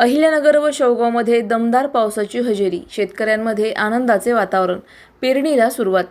अहिल्यानगर व शेवगावमध्ये दमदार पावसाची हजेरी. शेतकऱ्यांमध्ये आनंदाचे वातावरण. पेरणीला सुरुवात.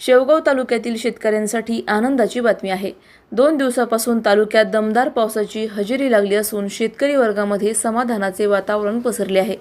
शेवगाव तालुक्यातील शेतकऱ्यांसाठी आनंदाची बातमी आहे. दोन दिवसापासून तालुक्यात दमदार पावसाची हजेरी लागली असून शेतकरी वर्गामध्ये समाधानाचे वातावरण पसरले आहे.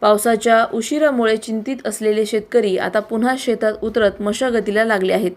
पावसाच्या उशिरामुळे चिंतित असलेले शेतकरी आता पुन्हा शेतात उतरत मशागतीला लागले आहेत.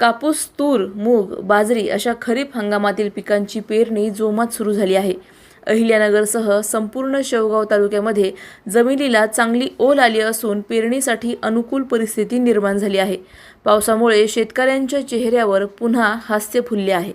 कापूस तूर मूग बाजरी अशा खरीप हंगामातील पिकांची पेरणी जोमात सुरू झाली आहे. अहिल्यानगरसह संपूर्ण शेवगाव तालुक्यामध्ये जमिनीला चांगली ओल आली असून पेरणीसाठी अनुकूल परिस्थिती निर्माण झाली आहे. पावसामुळे शेतकऱ्यांच्या चेहऱ्यावर पुन्हा हास्य फुलले आहे.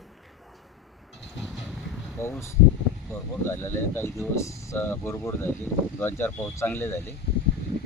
पाऊस भरपूर झालेला आहे. काही दिवस अ, भरपूर झाले. दोन चार पाऊस चांगले झाले.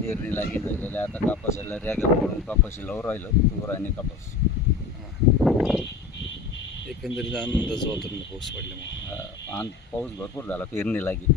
पेरणी लागेल झालेले आता कापासाला रॅगा पडून कापाशी लावून राहिलं. तूर आणि कापूस. एकंदरीत आनंदाचं वातावरण पाऊस पडल्यामुळे. आणि पाऊस भरपूर झाला पेरणी लागेल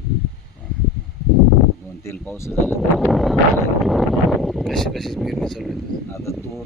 दोन तीन पाऊस झाले. कशी कशी पेरणी चालू आहे? आता तूर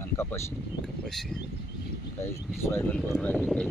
आणि कापाशी. कपाशी. काही सोयाबीन करून राहिले काही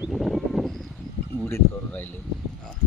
उडीद करून राहिले. हां.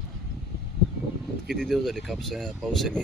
किती दिवस झाले कापसा पावसाने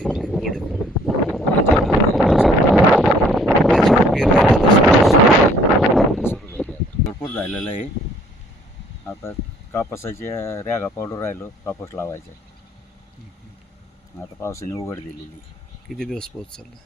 पेरणीला सुरू आहे. सुरू भरपूर झालेलं आहे. आता कापसाचे रॅगा पावडर राहिलो कापूस लावायचे. आता पावसाने उघड दिलेली. किती दिवस पाऊस चालला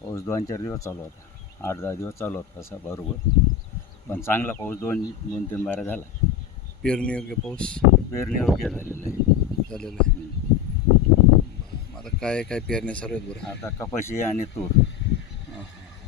पाऊस दोन चार दिवस चालू होता. आठ दहा दिवस चालू होता तसा बरोबर पण चांगला पाऊस दोन दोन तीन बारा झाला. पेरणी योग्य पाऊस? पेरणी योग्य झालेलं आहे. झालेला आहे. मग आता काय काय पेरण्या चालू आहेत बरं? आता कपाशी आणि तूर.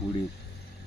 उडीद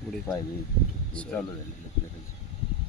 पुढे पायबी हे चालू झालेलं. आहे.